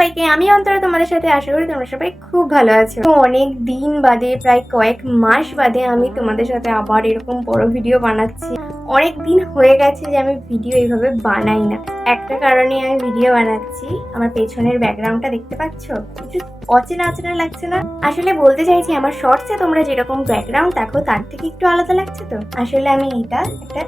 থেকে আমি অন্তরা তোমাদের সাথে আশা করি তোমরা সবাই খুব ভালো আছো। অনেক দিন বাদে, প্রায় কয়েক মাস বাদে আমি তোমাদের সাথে আবার এরকম বড় ভিডিও বানাচ্ছি। অনেক দিন হয়ে গেছে যে আমি ভিডিও এইভাবে বানাই না। একটা কারণে আমি ভিডিও বানাচ্ছি। আমার পেছনের ব্যাকগ্রাউন্ডটা দেখতে পাচ্ছ? কিছু অচেনা অচেনা লাগছে না? আসলে বলতে চাইছি, আমার শর্টসে তোমরা যেরকম ব্যাকগ্রাউন্ড দেখো, তার থেকে একটু আলাদা লাগছে তো? আসলে আমি এটা একটা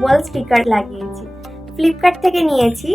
ওয়াল স্পিকার লাগিয়েছি। ফ্লিপকার্ট থেকে নিয়েছি।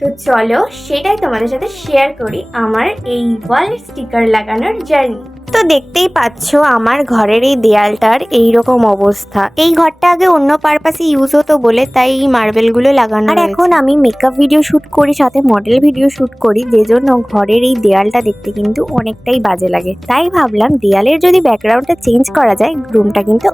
তো চলো সেটাই তোমাদের সাথে শেয়ার করি আমার এই ওয়াল স্টিকার লাগানোর জার্নি তো দেখতেই পাচ্ছ আমার ঘরের এই দেয়ালটার এই রকম অবস্থা। এই ঘরটা আগে অন্য পারপাসে ইউজ হতো বলে তাই এই মার্বেলগুলো লাগানো আর এখন আমি মেকআপ ভিডিও শুট করি সাথে মডেল ভিডিও শুট করি যে জন্য ঘরের এই দেয়ালটা দেখতে কিন্তু অনেকটাই বাজে লাগে। তাই ভাবলাম দেয়ালের যদি ব্যাকগ্রাউন্ডটা চেঞ্জ করা যায় রুমটা কিন্তু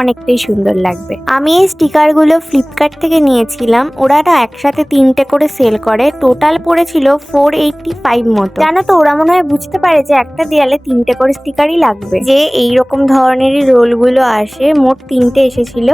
অনেকটাই সুন্দর লাগবে। আমি এই স্টিকারগুলো ফ্লিপকার্ট থেকে নিয়েছিলাম। ওরা না একসাথে তিনটে করে সেল করে। টোটাল পড়েছিল ফোর এইটটি ফাইভ মতো। জানো তো ওরা মনে হয় বুঝতে পারে যে একটা দেয়ালে তিনটে করে স্টিকারই লাগবে। যে এই রকম ধরনেরই রোলগুলো আসে মোট তিনটে এসেছিল।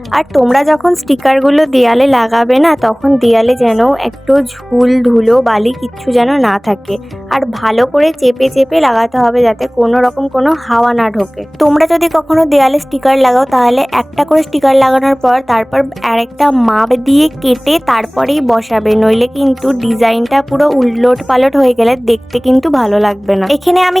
আর তোমরা যখন স্টিকারগুলো দেয়ালে লাগাবে না, তখন দেয়ালে যেন একটু ঝুল, ধুলো, বালি কিচ্ছু যেন না থাকে। আর ভালো করে চেপে চেপে লাগাতে হবে যাতে কোনো রকম কোনো হাওয়া না ঢোকে। তোমরা যদি কখনো দেয়ালে স্টিকার লাগাও, তাহলে একটা করে স্টিকার লাগানোর পর তারপর আরেকটা মাপ দিয়ে কেটে তারপরেই বসাবে। নইলে কিন্তু ডিজাইনটা পুরো উলট পালট হয়ে গেলে দেখতে কিন্তু ভালো লাগবে না। এখানে আমি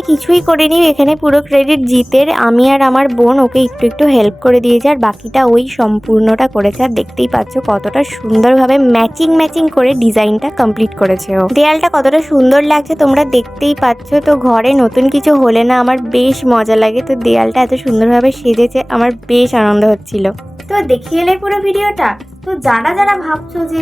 কিছুই করিনি, এখানে পুরো ক্রেডিট জিতের। আমি আর আমার বোন ওকে একটু একটু হেল্প করে দিয়েছে, আর বাকিটা ওই সম্পূর্ণটা করেছে আর দেখতেই পাচ্ছ কতটা সুন্দরভাবে ম্যাচিং ম্যাচিং করে ডিজাইনটা কমপ্লিট করেছে ও। দেয়ালটা কতটা সুন্দর লাগছে, তোমরা দেখতেই পাচ্ছ। তো ঘরে নতুন কিছু হলে না আমার বেশ মজা লাগে। তো দেয়ালটা এত সুন্দরভাবে সেজেছে, আমার বেশ আনন্দ হচ্ছিল। তো দেখিয়ে এলে পুরো ভিডিওটা? তো যারা যারা ভাবছ যে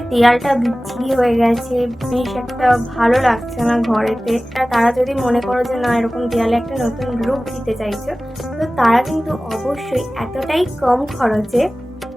দেয়ালটা বিচ্ছিরি হয়ে গেছে, বেশ একটা ভালো লাগছে না ঘরেতে তারা যদি মনে করো যে না, এরকম দেয়ালে একটা নতুন রূপ দিতে চাইছো, তো তারা কিন্তু অবশ্যই এতটাই কম খরচে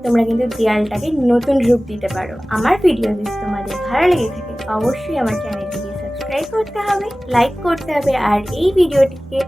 তোমরা কিন্তু দেয়ালটাকে নতুন রূপ দিতে পারো। আমার ভিডিও যদি তোমাদের ভালো লেগে থাকে, অবশ্যই আমার চ্যানেলটিকে সাবস্ক্রাইব করতে হবে লাইক করতে হবে, আর এই ভিডিওটিকে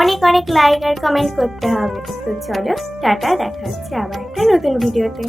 অনেক অনেক লাইক আর কমেন্ট করতে হবে। তো চলো, টাটা, দেখা হচ্ছে আবার একটা নতুন ভিডিওতে